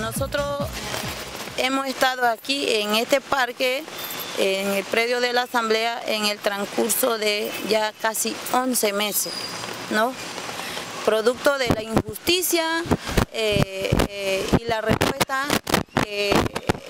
Nosotros hemos estado aquí en este parque, en el predio de la Asamblea, en el transcurso de ya casi 11 meses, ¿no? Producto de la injusticia eh, eh, y la respuesta que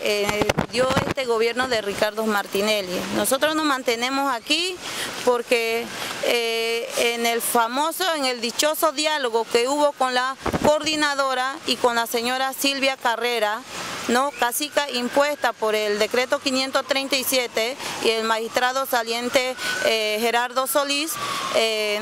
eh, dio este gobierno de Ricardo Martinelli. Nosotros nos mantenemos aquí porque en el famoso, en el dichoso diálogo que hubo con la coordinadora y con la señora Silvia Carrera, no casica impuesta por el decreto 537 y el magistrado saliente eh, Gerardo Solís, eh,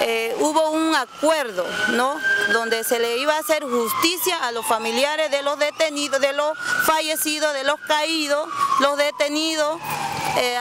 eh, hubo un acuerdo, ¿no? Donde se le iba a hacer justicia a los familiares de los detenidos, de los fallecidos, de los caídos, los detenidos,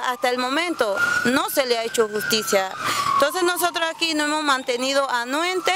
hasta el momento no se le ha hecho justicia. Entonces nosotros aquí nos hemos mantenido anuentes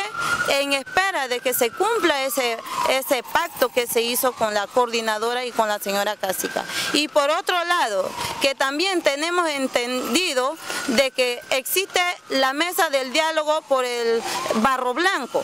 en espera de que se cumpla ese, ese pacto que se hizo con la coordinadora y con la señora Cásica. Y por otro lado, que también tenemos entendido de que existe la mesa del diálogo por el barro blanco.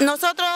Nosotros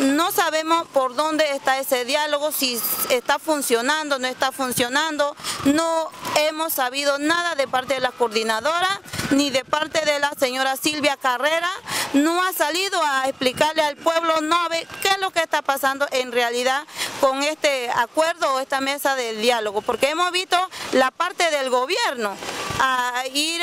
no sabemos por dónde está ese diálogo, si está funcionando, no está funcionando. No hemos sabido nada de parte de la coordinadora ni de parte de la señora Silvia Carrera. No ha salido a explicarle al pueblo Nove qué es lo que está pasando en realidad con este acuerdo o esta mesa del diálogo, porque hemos visto la parte del gobierno a ir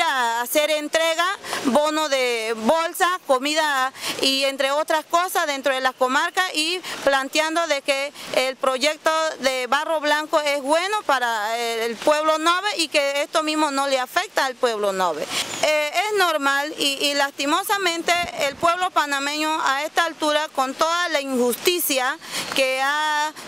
a hacer entrega, bono de bolsa, comida y entre otras cosas dentro de las comarcas y planteando de que el proyecto de Barro Blanco es bueno para el pueblo Nove y que esto mismo no le afecta al pueblo Nove. Eh, es normal y, lastimosamente el pueblo panameño a esta altura con toda la injusticia que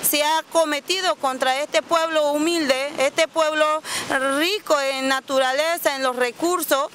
se ha cometido contra este pueblo humilde, este pueblo rico en naturaleza, en los recursos,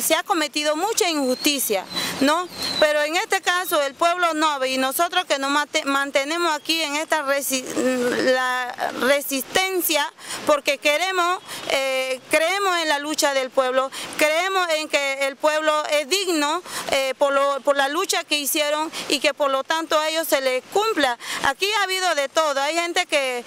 se ha cometido mucha injusticia, ¿no? Pero en este caso el pueblo noble y nosotros que nos mantenemos aquí en esta la resistencia porque queremos, eh, creemos en la lucha del pueblo, creemos en que el pueblo es digno eh, por, la lucha que hicieron y que por lo tanto a ellos se les cumpla. Aquí ha habido de todo, hay gente que,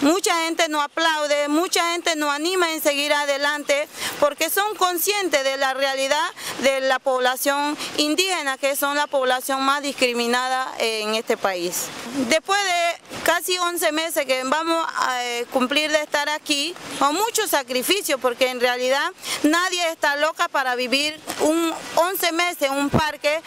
mucha gente no aplaude, mucha gente no anima en seguir adelante porque son conscientes de la realidad de la población indígena, que son la población más discriminada en este país. Después de casi 11 meses que vamos a eh, cumplir de estar aquí, con mucho sacrificio, porque en realidad nadie está loca para vivir un 11 meses en un parque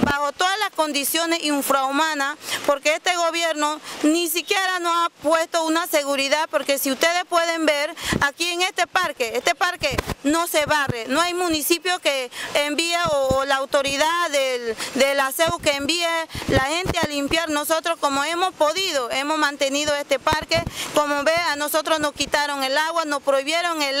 bajo todas las condiciones infrahumanas, porque este gobierno ni siquiera nos ha puesto una seguridad, porque si ustedes pueden ver, aquí en este parque, este parque no se barre, no hay municipio que envíe o, la autoridad del, del aseo que envíe la gente a limpiar, nosotros como hemos podido, hemos mantenido este parque, como ve, a nosotros nos quitaron el agua, nos prohibieron el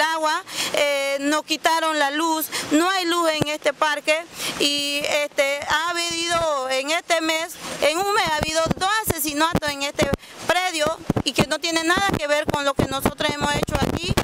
agua, eh, nos quitaron la luz, no hay luz en este parque y este, ha habido en este mes, en un mes ha habido dos asesinatos en este predio y que no tiene nada que ver con lo que nosotros hemos hecho aquí.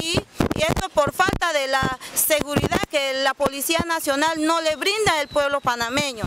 Y, esto por falta de la seguridad que la Policía Nacional no le brinda al pueblo panameño.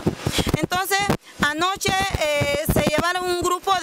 Entonces, anoche eh, se llevaron un grupo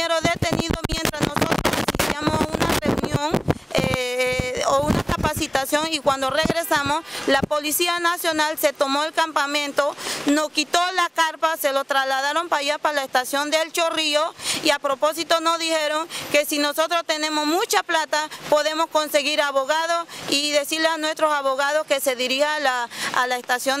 de compañeros detenidos mientras nosotros hacíamos una reunión eh, o una capacitación y cuando regresamos la Policía Nacional se tomó el campamento, nos quitó la carpa, se lo trasladaron para allá, para la estación del Chorrillo y a propósito nos dijeron que si nosotros tenemos mucha plata podemos conseguir abogados y decirle a nuestros abogados que se dirija a la, a la estación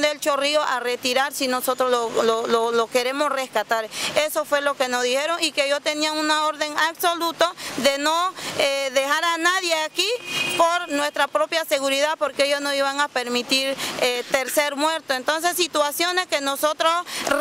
del Chorrillo a retirar si nosotros lo, queremos rescatar. Eso fue lo que nos dijeron y que yo tenía una orden absoluta de no eh, dejar a nadie aquí por nuestra propia seguridad porque ellos no iban a permitir eh, tercer muerto. Entonces situaciones que nosotros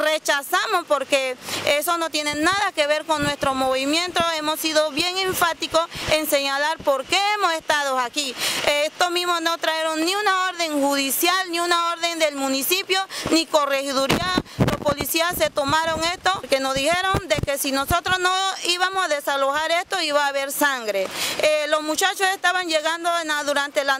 rechazamos porque eso no tiene nada que ver con nuestro movimiento. Hemos sido bien enfáticos en señalar por qué hemos estado aquí. Esto mismo no trajeron ni una orden judicial, ni una orden del municipio, ni corregiduría policías se tomaron esto, que nos dijeron de que si nosotros no íbamos a desalojar esto iba a haber sangre. Eh, los muchachos estaban llegando durante la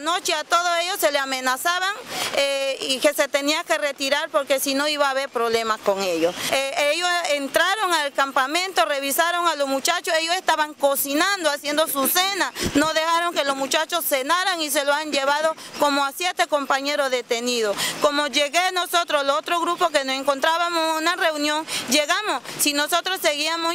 noche, a todos ellos se le amenazaban eh, y que se tenía que retirar porque si no iba a haber problemas con ellos. Eh, ellos entraron al campamento, revisaron a los muchachos, ellos estaban cocinando, haciendo su cena, no dejaron que los muchachos cenaran y se lo han llevado como a siete compañeros detenidos. Como llegué nosotros, el otro grupo que nos encontrábamos en una reunión, llegamos, si nosotros seguíamos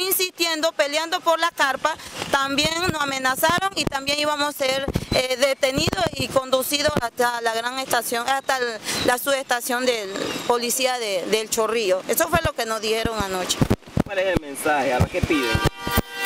insistiendo, peleando por la carpa, también nos amenazaron y también íbamos a ser eh, detenidos y conducidos hasta la gran estación, hasta la subestación del policía del Chorrillo. Eso fue lo que nos dijeron anoche. ¿Cuál es el mensaje? ¿A qué piden?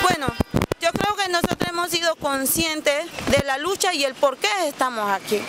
Bueno, yo creo que nosotros hemos sido conscientes de la lucha y el por qué estamos aquí.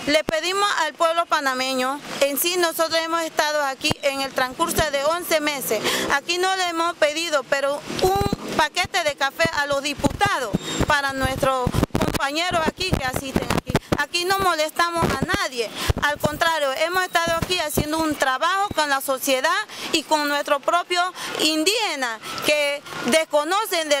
Le pedimos al pueblo panameño, en sí nosotros hemos estado aquí en el transcurso de 11 meses. Aquí no le hemos pedido, pero un paquete de café a los diputados para nuestros compañeros aquí que asisten aquí. Aquí no molestamos a nadie, al contrario, hemos estado aquí haciendo un trabajo con la sociedad y con nuestro propio indígena que desconocen de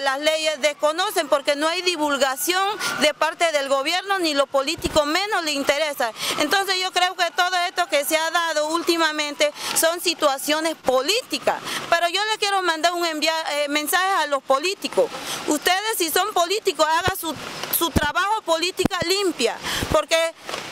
las leyes, desconocen porque no hay divulgación de parte del gobierno ni lo político menos le interesa. Entonces yo creo que todo esto que se ha dado últimamente son situaciones políticas, pero yo le quiero mandar un eh, mensaje a los políticos. Ustedes si son políticos hagan su, su trabajo política limpia, porque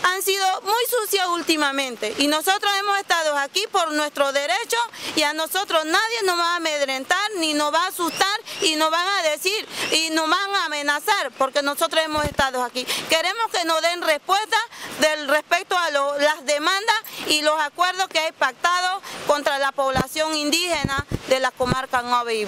han sido muy sucias últimamente y nosotros hemos estado aquí por nuestro derecho y a nosotros nadie nos va a amedrentar ni nos va a asustar y nos van a decir y nos van a amenazar porque nosotros hemos estado aquí. Queremos que nos den respuesta del respecto a las demandas y los acuerdos que hay pactados contra la población indígena de la comarca Nueva y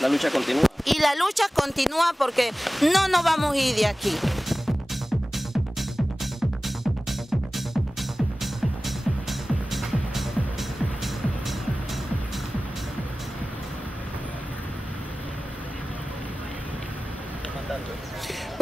La lucha continúa. Y la lucha continúa porque no nos vamos a ir de aquí.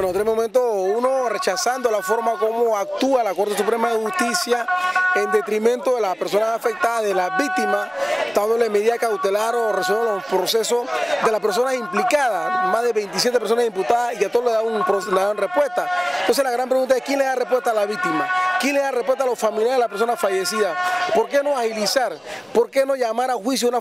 Bueno, en tres momentos, uno rechazando la forma como actúa la Corte Suprema de Justicia en detrimento de las personas afectadas, de las víctimas, dándole medida cautelar o resolviendo los procesos de las personas implicadas, más de 27 personas imputadas y a todos le dan, le dan respuesta. Entonces la gran pregunta es quién le da respuesta a la víctima, quién le da respuesta a los familiares de la persona fallecida, ¿por qué no agilizar? ¿Por qué no llamar a juicio de una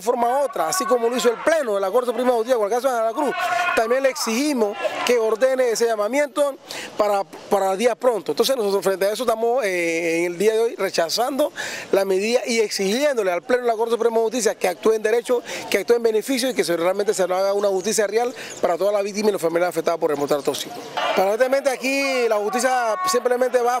forma u otra? Así como lo hizo el Pleno de la Corte Suprema de Justicia con el caso de Ana Cruz, también le exigimos que ordene ese llamamiento para, para días pronto. Entonces nosotros frente a eso estamos eh, en el día de hoy rechazando la medida y exigiéndole al Pleno de la Corte Suprema de Justicia que actúe en derecho, que actúe en beneficio y que realmente se haga una justicia real para todas las víctimas y las familias afectadas por el tóxico. Aparentemente aquí la justicia simplemente va a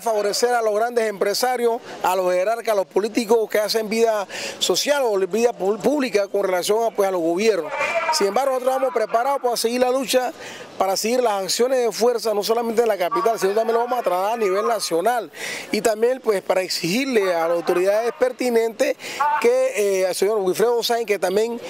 favorecer a los grandes empresarios, a los jerarcas, a los políticos que hacen vida social o vida pública con relación a, pues, a los gobiernos. Sin embargo, nosotros estamos preparados para seguir la lucha, para seguir las acciones de fuerza no solamente en la capital, sino también lo vamos a tratar a nivel nacional. Y también pues para exigirle a las autoridades pertinentes que eh, al señor Wilfredo Sainz que también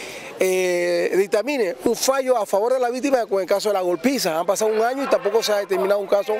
eh, dictamine un fallo a favor de la víctima con el caso de la golpiza. Han pasado un año y tampoco se ha determinado un caso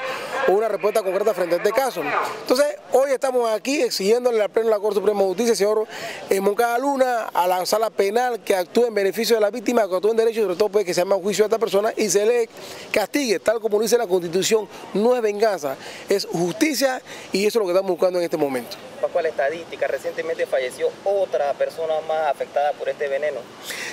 o una respuesta concreta frente a este caso. Entonces, hoy estamos aquí exigiéndole al Pleno de la Corte Suprema de Justicia, señor eh, Moncada Luna, a la sala penal que actúe en beneficio de la víctima, que actúe en derecho y sobre todo pues, que se llama juicio a esta persona y se le castigue, tal como dice la Constitución. No es venganza, es justicia y eso es lo que estamos buscando en este momento. ¿Cuál estadística? Recientemente falleció otra persona más afectada por este veneno.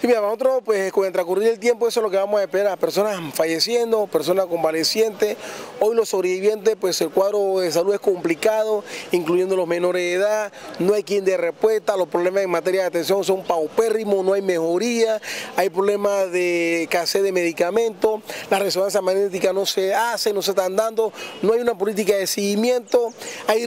Sí, mira, nosotros pues con el transcurrir del tiempo eso es lo que vamos a esperar, personas falleciendo, personas convalecientes, hoy los sobrevivientes pues el cuadro de salud es complicado, incluyendo los menores de edad, no hay quien de respuesta, los problemas en materia de atención son paupérrimos, no hay mejoría, hay problemas de escasez de medicamentos, la resonancia magnética no se hace, no se están dando, no hay una política de seguimiento, hay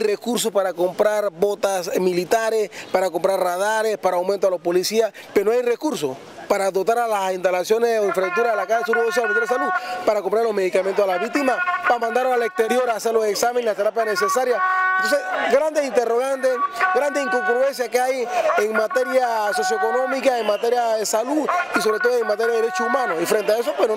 recursos para comprar botas militares, para comprar radares, para aumento a los policías, pero no hay recursos para dotar a las instalaciones o infraestructura de la Casa Sur de Salud para comprar los medicamentos a las víctimas, para mandarlos al exterior a hacer los exámenes, las terapias necesarias Entonces, grandes interrogantes, grandes incongruencias que hay en materia socioeconómica, en materia de salud y sobre todo en materia de derechos humanos. Y frente a eso, pues no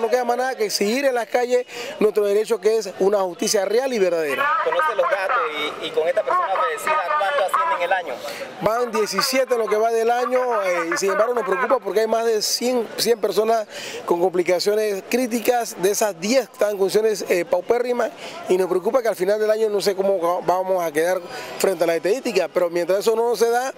nos queda más nada que exigir en las calles nuestro derecho que es una justicia real y verdadera. ¿Conoce los datos y, con esta persona fallecida cuánto ascienden el año? Van 17 lo que va del año eh, y sin embargo nos preocupa porque hay más de 100, 100 personas con complicaciones críticas, de esas 10 están en condiciones eh, paupérrimas y nos preocupa que al final del año no sé cómo vamos a quedar frente a la estadística, pero mientras eso no se da,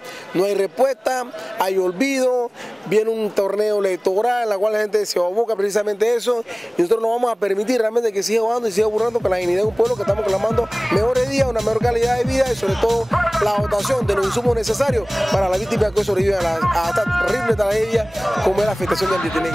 no hay respuesta, hay olvido, viene un torneo electoral en la cual la gente se aboca precisamente eso y nosotros no vamos a permitir realmente que siga jugando y siga burlando con la dignidad de un pueblo que estamos clamando mejores días, una mejor calidad de vida y sobre todo la dotación de los insumos necesarios para la víctima que sobrevive a, esta terrible tragedia como es la afectación del detiene